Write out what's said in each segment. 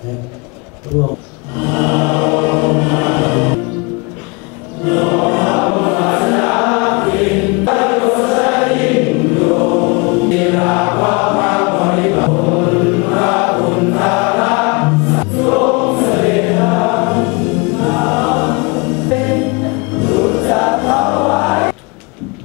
ร่วม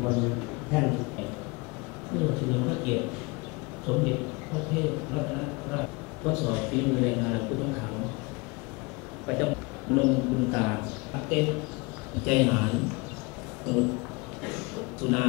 วันแท่นเพื่อเฉลิมพระเกียรติสมเด็จพระเทพรัตนราช ทดสอบฝีมือแรงงานผู้ต้องขังประจำนงบุญตาพักเต้นใจหารสมุทรสุนา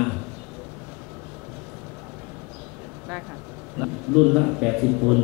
ได้ค่ะ รุ่นละ 80 คน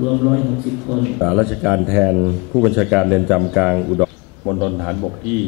รวม 160 คนรักษาราชการแทนผู้บัญชาการเรือนจำกลางอุดรมณฑลฐานบกที่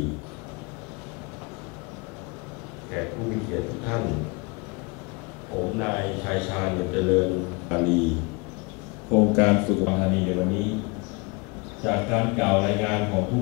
24แขกผู้มีเกียรติทุกท่าน ผมนายชายชาญเจริญอาลี โครงการสุขภาพธานีในวันนี้ จากการกล่าวรายงานของผู้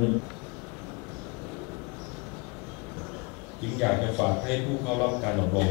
จึงอยากจะฝากให้ผู้เข้ารับการอบรม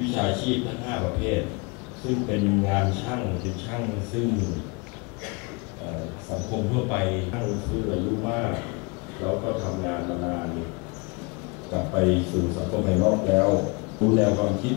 วิชาชีพทั้ง 5 ประเภท ซึ่งเป็นงานช่างเป็นช่างซึ่งสังคมทั่วไปช่างซึ่งอายุมาก แล้วก็ทำงานมานานกลับไปสู่สังคมภายนอกแล้ว รู้แนวความคิด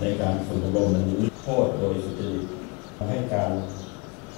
ในการฝึกอบรมมันนี้โทษโดยสุจริตทำ ให้การ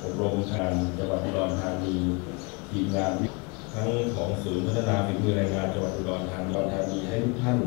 อบรมทางจังหวัดอุดรธานีทีมงานทั้งของศูนย์พัฒนาฝีมือแรงงานจังหวัดอุดรธานีอุดรธานีให้ทุกท่าน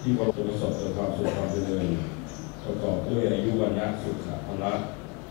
ที่ประสบกับความสุขความเจริญประกอบด้วยอายุวันนะสุขภละ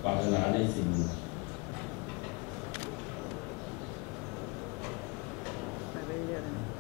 ปรารถนาในสิ่ง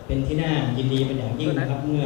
เป็นที่น่ายินดีเป็นอย่างยิ่งนะครับเมื่อ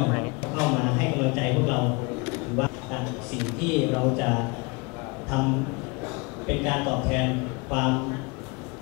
เข้ามาให้กำลังใจพวกเราถือว่าสิ่งที่เราจะทำ เป็นการตอบแทนความ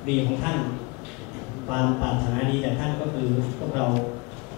ดีของท่าน ความปรารถนาดีจากท่านก็คือพวกเรา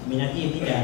มีหน้าที่ที่จะ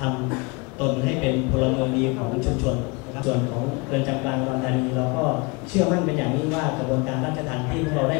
ทำตนให้เป็นพลเมืองดีของชุมชนนะครับส่วนของเรือนจำกลางอุดรธานีเราก็เชื่อมั่นเป็นอย่างยิ่งว่ากระบวนการราชทัณฑ์ที่พวกเราได้